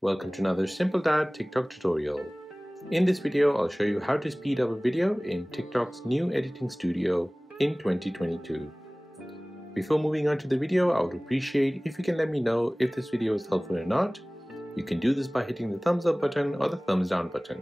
Welcome to another Simple Dad TikTok tutorial. In this video, I'll show you how to speed up a video in TikTok's new editing studio in 2022. Before moving on to the video, I would appreciate if you can let me know if this video is helpful or not. You can do this by hitting the thumbs up button or the thumbs down button.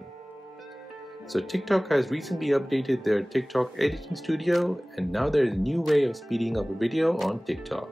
So TikTok has recently updated their TikTok editing studio and now there is a new way of speeding up a video on TikTok.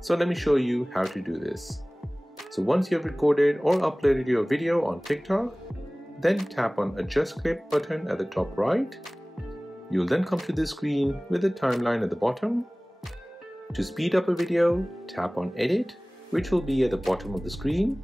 So let me show you how to do this. So once you have recorded or uploaded your video on TikTok, then tap on adjust clip button at the top right. You'll then come to this screen with the timeline at the bottom. To speed up a video, tap on edit, which will be at the bottom of the screen.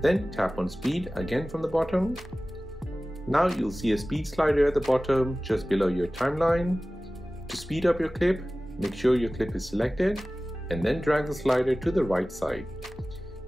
Then tap on speed again from the bottom. Now you'll see a speed slider at the bottom just below your timeline. To speed up your clip, make sure your clip is selected and then drag the slider to the right side.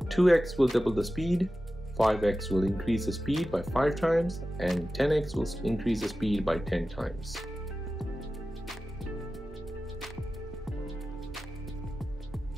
2x will double the speed, 5x will increase the speed by 5 times, and 10x will increase the speed by 10 times.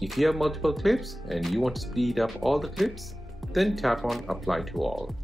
If you have multiple clips and you want to speed up all the clips, then tap on apply to all.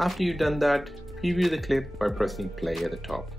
After you've done that, preview the clip by pressing play at the top.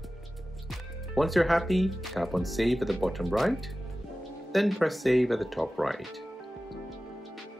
Once you're happy, tap on save at the bottom right, then press save at the top right.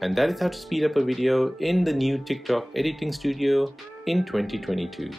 And that is how to speed up a video in the new TikTok editing studio in 2022.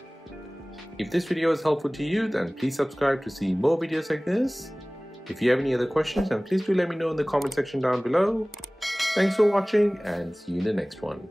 If this video is helpful to you, then please subscribe to see more videos like this. If you have any other questions, then please do let me know in the comment section down below. Thanks for watching and see you in the next one.